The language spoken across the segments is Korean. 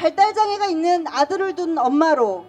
발달 장애가 있는 아들을 둔 엄마로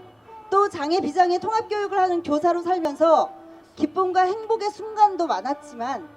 또 장애 비장애 통합 교육을 하는 교사로 살면서 기쁨과 행복의 순간도 많았지만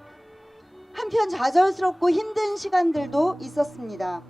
한편 좌절스럽고 힘든 시간들도 있었습니다.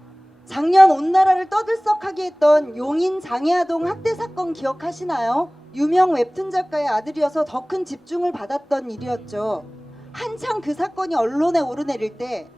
작년 온 나라를 떠들썩하게 했던 용인 장애아동 학대 사건 기억하시나요? 유명 웹툰 작가의 아들이어서 더 큰 집중을 받았던 일이었죠. 한창 그 사건이 언론에 오르내릴 때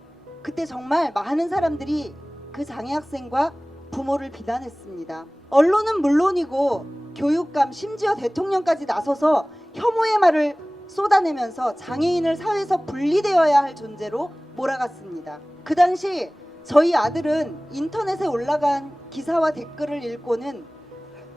그때 정말 많은 사람들이 그 장애 학생과 부모를 비난했습니다. 언론은 물론이고 교육감 심지어 대통령까지 나서서 혐오의 말을 쏟아내면서 장애인을 사회에서 분리되어야 할 존재로 몰아갔습니다. 그 당시 저희 아들은 인터넷에 올라간 기사와 댓글을 읽고는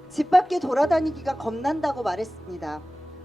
집 밖에 돌아다니기가 겁난다고 말했습니다.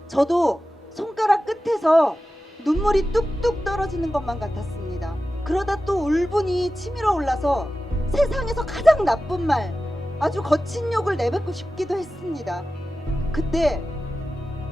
저도 손가락 끝에서 눈물이 뚝뚝 떨어지는 것만 같았습니다. 그러다 또 울분이 치밀어 올라서 세상에서 가장 나쁜 말, 아주 거친 욕을 내뱉고 싶기도 했습니다. 그때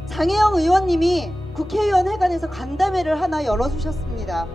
장혜영 의원님이 국회의원 회관에서 간담회를 하나 열어주셨습니다.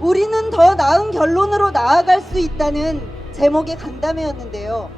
우리는 더 나은 결론으로 나아갈 수 있다는 제목의 간담회였는데요.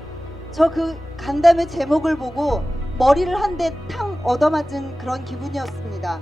저 그 간담회 제목을 보고 머리를 한 대 탕 얻어맞은 그런 기분이었습니다.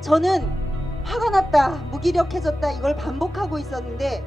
저는 화가 났다, 무기력해졌다 이걸 반복하고 있었는데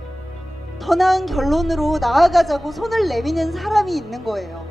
더 나은 결론으로 나아가자고 손을 내미는 사람이 있는 거예요.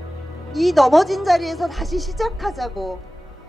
이 넘어진 자리에서 다시 시작하자고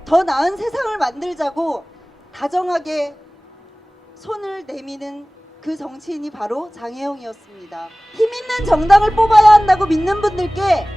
더 나은 세상을 만들자고 다정하게 손을 내미는 그 정치인이 바로 장혜영이었습니다. 힘 있는 정당을 뽑아야 한다고 믿는 분들께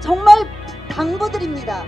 정말 당부드립니다.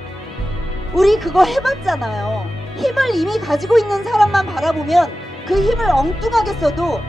우리 그거 해봤잖아요. 힘을 이미 가지고 있는 사람만 바라보면 그 힘을 엉뚱하게 써도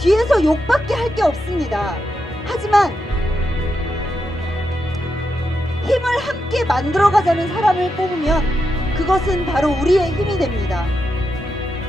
뒤에서 욕밖에 할 게 없습니다. 하지만 힘을 함께 만들어가자는 사람을 뽑으면 그것은 바로 우리의 힘이 됩니다.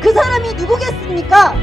그 사람이 누구겠습니까?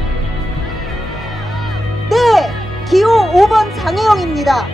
네, 기호 5번 장혜영입니다.